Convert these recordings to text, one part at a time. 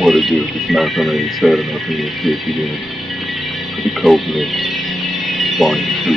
what it is. It's Mack 187 up in this bitch again for the Mix Volume 2.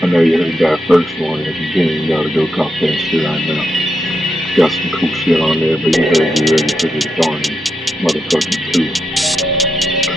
I know you heard that first one at the beginning. You gotta go cop that shit right now. It's got some cool shit on there, but you better be ready for this Volume motherfucking 2.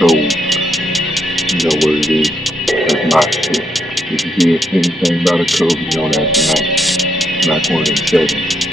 Cove. You know what it is. That's my shit. If you hear anything about a Cove, you know that's Mack. Mack 187.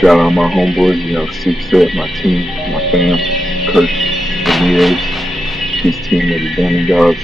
Shout out my homeboys, you know, Six Set, my team, my fam, Kurt, Ramirez, his team of the Demigods,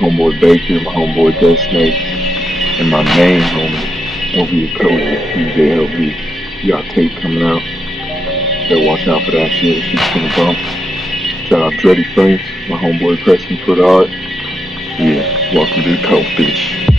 homeboy Baker, my homeboy Death Snake, and my main homie, LB Cody, DJ LB. Y'all tape coming out. Better watch out for that shit. Shit's gonna bump. Shout out Dreddy Frames, my homeboy Preston for the art. Yeah, welcome to the Cove, bitch.